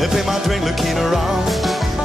Sipping my drink, looking around.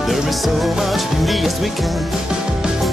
There is so much beauty, as we can.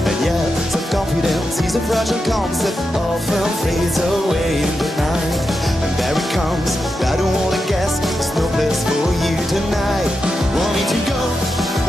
And yet, self-confidence is a fragile concept, often fades away in the night. And there it comes, I don't wanna guess, there's no place for you tonight. Want me to go,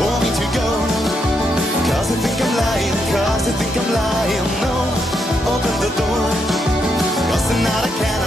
want me to go. Cause I think I'm lying, cause I think I'm lying. No, open the door. Cause tonight I cannot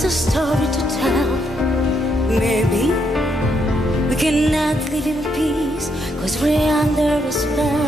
there's a story to tell. Maybe we cannot live in peace cause we're under a spell.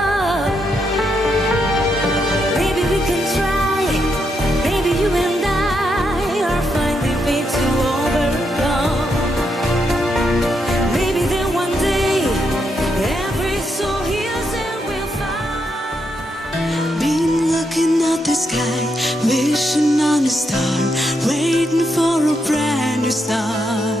Waiting for a brand new start.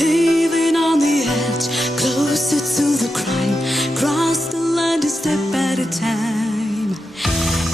Living on the edge, closer to the crime, cross the line a step at a time.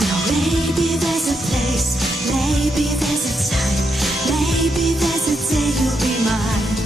Now maybe there's a place, maybe there's a time, maybe there's a day you'll be mine.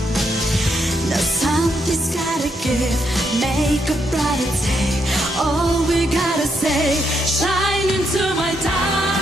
Now something's gotta give, make a brighter day. All we gotta say, shine into my darkness,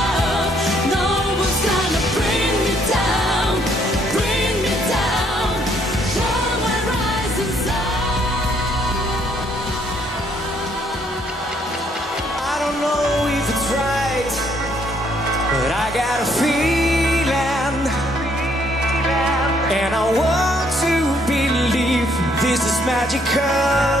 and I want to believe this is magical.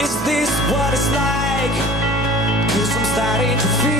Is this what it's like? Cause I'm starting to feel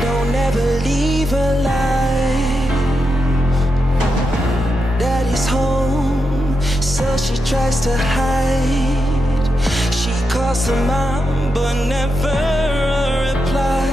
don't ever leave life. Daddy's home, so she tries to hide. She calls her mom, but never a reply.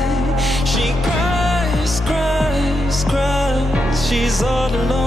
She cries, cries, cries. She's all alone.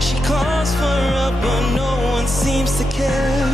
She calls for help, but no one seems to care.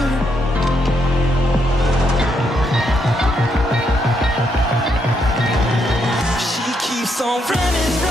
She keeps on running.